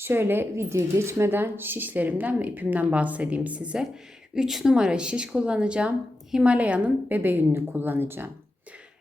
Şöyle video geçmeden şişlerimden ve ipimden bahsedeyim size. 3 numara şiş kullanacağım. Himalaya'nın bebe yününü kullanacağım.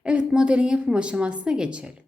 Evet modelin yapım aşamasına geçelim.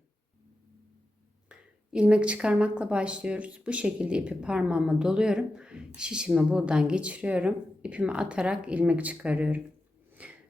İlmek çıkarmakla başlıyoruz. Bu şekilde ipi parmağıma doluyorum. Şişimi buradan geçiriyorum. İpimi atarak ilmek çıkarıyorum.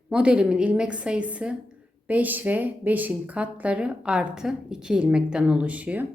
Modelimin ilmek sayısı 5 ve 5'in katları artı 2 ilmekten oluşuyor.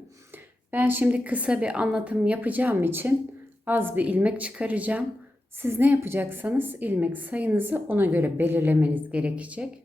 Ben şimdi kısa bir anlatım yapacağım için az bir ilmek çıkaracağım. Siz ne yapacaksanız ilmek sayınızı ona göre belirlemeniz gerekecek.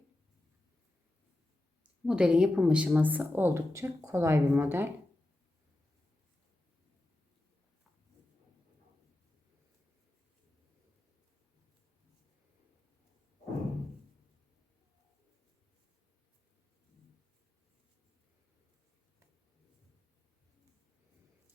Modelin yapım aşaması oldukça kolay bir model.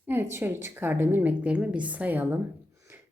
Evet şöyle çıkardığım ilmeklerimi bir sayalım.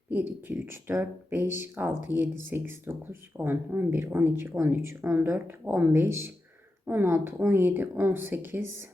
1, 2, 3, 4, 5, 6, 7, 8, 9, 10, 11, 12, 13, 14, 15, 16, 17, 18,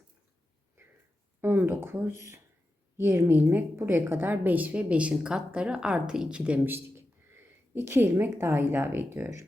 19, 20 ilmek. Buraya kadar 5 ve 5'in katları artı 2 demiştik. 2 ilmek daha ilave ediyorum.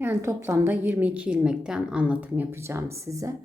Yani toplamda 22 ilmekten anlatım yapacağım size.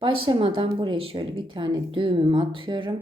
Başlamadan buraya şöyle bir tane düğümümü atıyorum.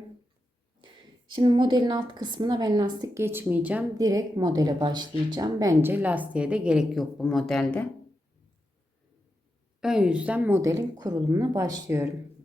Şimdi modelin alt kısmına ben lastik geçmeyeceğim. Direkt modele başlayacağım. Bence lastiğe de gerek yok bu modelde. Ön yüzden modelin kurulumuna başlıyorum.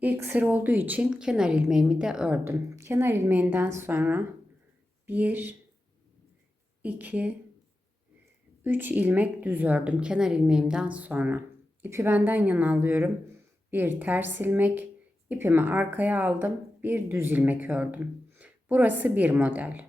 İlk sıra olduğu için kenar ilmeğimi de ördüm. Kenar ilmeğinden sonra 1 2 3 ilmek düz ördüm kenar ilmeğimden sonra. İpi benden yana alıyorum bir ters ilmek, ipimi arkaya aldım, bir düz ilmek ördüm. Burası bir model.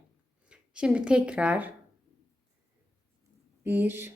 Şimdi tekrar 1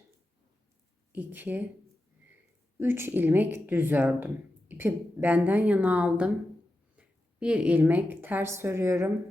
2 3 ilmek düz ördüm. İpi benden yana aldım. Bir ilmek ters örüyorum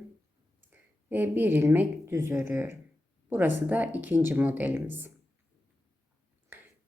ve bir ilmek düz örüyorum. Burası da ikinci modelimiz.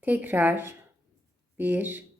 Tekrar 1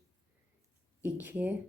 2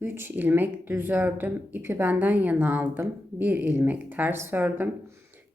3 ilmek düz ördüm. İpi benden yana aldım. 1 ilmek ters ördüm.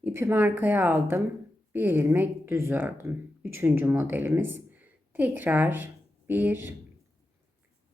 İpimi arkaya aldım. 1 ilmek düz ördüm. Üçüncü modelimiz. Tekrar 1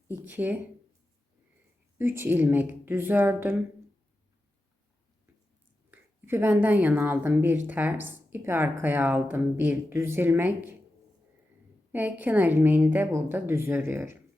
2 3 ilmek düz ördüm. İpi benden yana aldım. Bir ters. ipi arkaya aldım. Bir düz ilmek. Ve kenar ilmeğini de burada düz örüyorum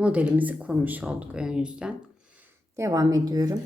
modelimizi kurmuş olduk ön yüzden. Devam ediyorum.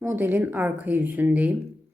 Modelin arka yüzündeyim.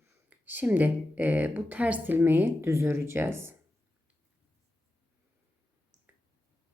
Şimdi e, bu ters ilmeği düz öreceğiz.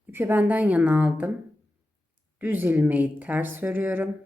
İpi benden yana aldım. Düz ilmeği ters örüyorum.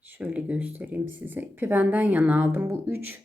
Şöyle göstereyim size. İpi benden yana aldım. Bu üç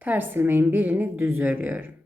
ters ilmeğin birini düz örüyorum.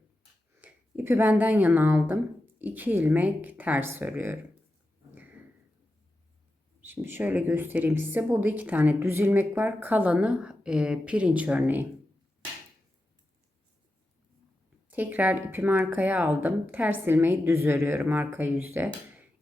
İpi benden yana aldım. 2 ilmek ters örüyorum. Şimdi şöyle göstereyim size. Burada iki tane düz ilmek var. Kalanı e, pirinç örneği. Tekrar ipimi arkaya aldım. Ters ilmeği düz örüyorum arka yüzde.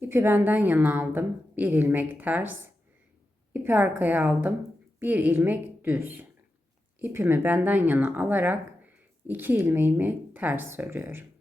İpi benden yana aldım. Bir ilmek ters. İpi arkaya aldım. Bir ilmek düz. İpimi benden yana alarak iki ilmeğimi ters örüyorum.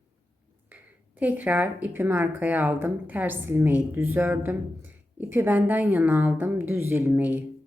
Tekrar ipimi arkaya aldım. Ters ilmeği düz ördüm. İpi benden yana aldım. Düz ilmeği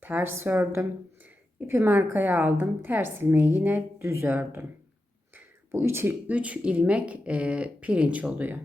ters ördüm. İpimi arkaya aldım. Ters ilmeği yine düz ördüm. Bu üç, üç ilmek e, pirinç oluyor.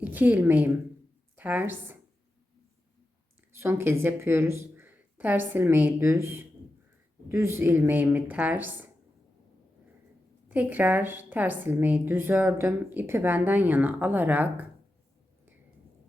İki ilmeğim ters. Son kez yapıyoruz. Ters ilmeği düz. Düz ilmeğimi ters. Tekrar ters ilmeği düz ördüm. İpi benden yana alarak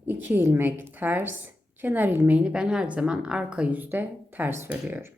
2 ilmek ters. Kenar ilmeğini ben her zaman arka yüzde ters örüyorum.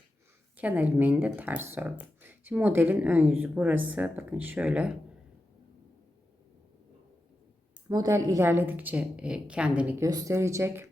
Kenar ilmeğini de ters ördüm. Şimdi modelin ön yüzü burası. Bakın şöyle. Model ilerledikçe e, kendini gösterecek.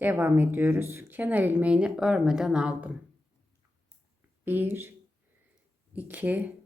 Devam ediyoruz. Kenar ilmeğini örmeden aldım. 1 2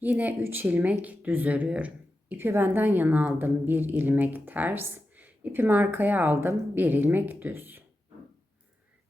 yine 3 ilmek düz örüyorum. İpi benden yana aldım. 1 ilmek ters. İpimi arkaya aldım. 1 ilmek düz.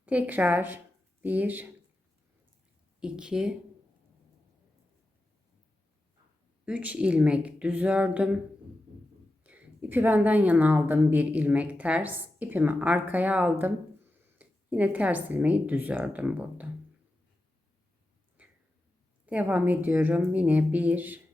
Tekrar 1 2 3 ilmek düz ördüm. İpi benden yana aldım. 1 ilmek ters. İpimi arkaya aldım. Yine ters ilmeği düz ördüm burada. Devam ediyorum. Yine 1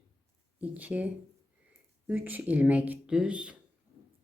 2 3 ilmek düz.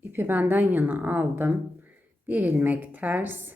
İpi benden yana aldım. 1 ilmek ters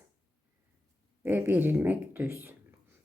ve 1 ilmek düz.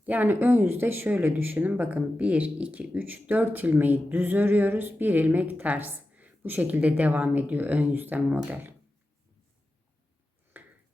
Yani ön yüzde şöyle düşünün. Bakın 1 2 3 4 ilmeği düz örüyoruz. 1 ilmek ters. Bu şekilde devam ediyor ön yüzden model.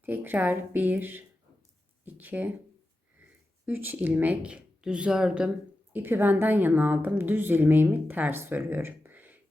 Tekrar 1 2 3 ilmek düz ördüm. İpi benden yana aldım. Düz ilmeğimi ters örüyorum.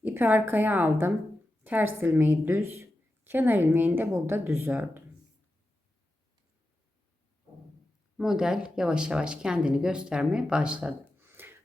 İpi arkaya aldım. Ters ilmeği düz. Kenar ilmeğini de burada düz ördüm. Model yavaş yavaş kendini göstermeye başladı.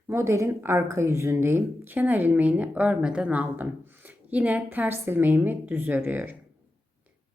Modelin arka yüzündeyim. Kenar ilmeğini örmeden aldım. Yine ters ilmeğimi düz örüyorum.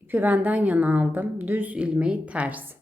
İpi benden yana aldım. Düz ilmeği ters.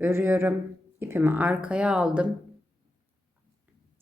Örüyorum. İpimi arkaya aldım.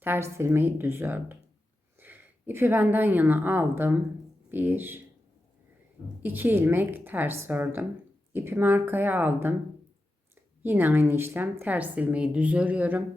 Ters ilmeği düz ördüm. İpi benden yana aldım. 1 2 ilmek ters ördüm. İpimi arkaya aldım. Yine aynı işlem ters ilmeği düz örüyorum.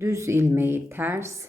Düz ilmeği ters.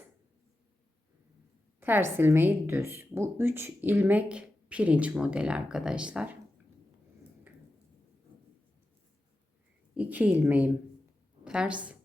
Ters ilmeği düz. Bu 3 ilmek pirinç modeli arkadaşlar. 2 ilmeğim ters.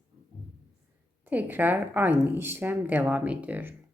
Tekrar aynı işlem devam ediyorum.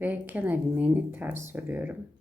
ve kenar ilmeğini ters örüyorum.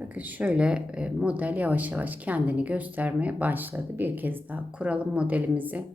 Bakın şöyle e, model yavaş yavaş kendini göstermeye başladı. Bir kez daha kuralım modelimizi.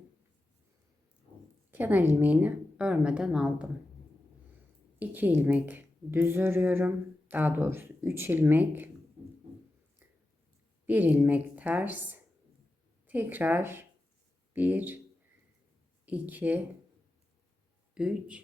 Kenar ilmeğini örmeden aldım. 2 ilmek düz örüyorum. Daha doğrusu 3 ilmek. 1 ilmek ters. Tekrar 1 2 3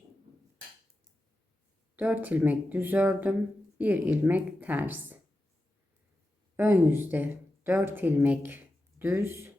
4 ilmek düz ördüm. 1 ilmek ters. Ön yüzde 4 ilmek düz.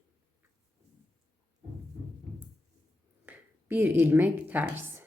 1 ilmek ters.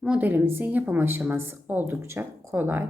Modelimizin yapım aşaması oldukça kolay.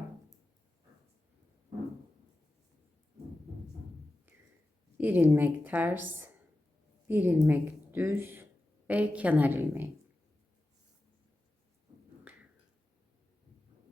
Bir ilmek ters, bir ilmek düz ve kenar ilmeği.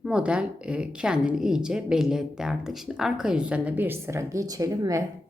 Model e, kendini iyice belli etti artık. Şimdi arka yüzden de bir sıra geçelim ve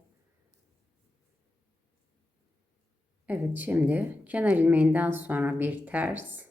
Evet şimdi kenar ilmeğinden sonra bir ters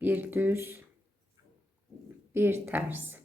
bir düz bir ters.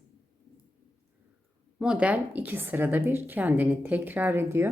Model iki sırada bir kendini tekrar ediyor.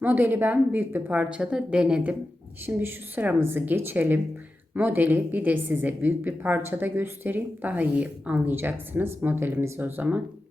Modeli ben büyük bir parçada denedim. Şimdi şu sıramızı geçelim Modeli bir de size büyük bir parçada göstereyim. Daha iyi anlayacaksınız modelimizi o zaman.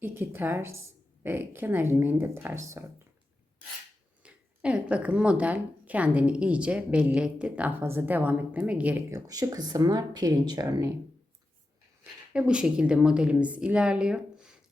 İki ters ve kenar ilmeğini de ters ördüm. Evet bakın model kendini iyice belli etti. Daha fazla devam etmeme gerek yok. Şu kısımlar pirinç örneği. Ve bu şekilde modelimiz ilerliyor.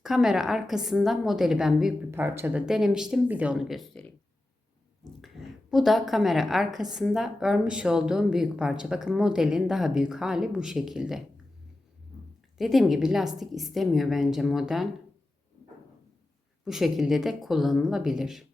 Kamera arkasında modeli ben büyük bir parçada denemiştim. Bir de onu göstereyim. Bu da kamera arkasında örmüş olduğum büyük parça. Bakın modelin daha büyük hali bu şekilde. Dediğim gibi lastik istemiyor bence model. Bu şekilde de kullanılabilir.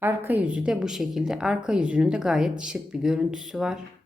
Arka yüzü de bu şekilde. Arka yüzünün de gayet şık bir görüntüsü var.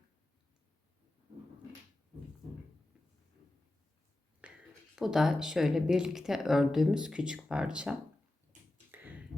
Bu da şöyle birlikte ördüğümüz küçük parça.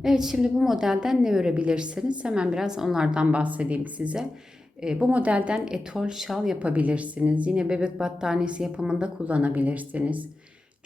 Evet şimdi bu modelden ne örebilirsiniz? Hemen biraz onlardan bahsedeyim size. E, bu modelden etol şal yapabilirsiniz. Yine bebek battaniyesi yapımında kullanabilirsiniz.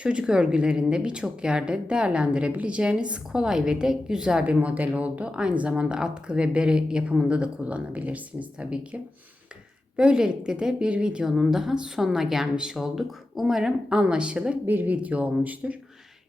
Çocuk örgülerinde birçok yerde değerlendirebileceğiniz kolay ve de güzel bir model oldu. Aynı zamanda atkı ve bere yapımında da kullanabilirsiniz tabii ki. Böylelikle de bir videonun daha sonuna gelmiş olduk. Umarım anlaşılır bir video olmuştur.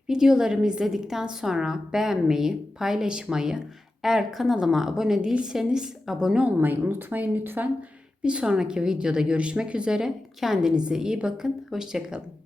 Videolarımı izledikten sonra beğenmeyi, paylaşmayı, eğer kanalıma abone değilseniz abone olmayı unutmayın lütfen. Bir sonraki videoda görüşmek üzere. Kendinize iyi bakın. Hoşçakalın.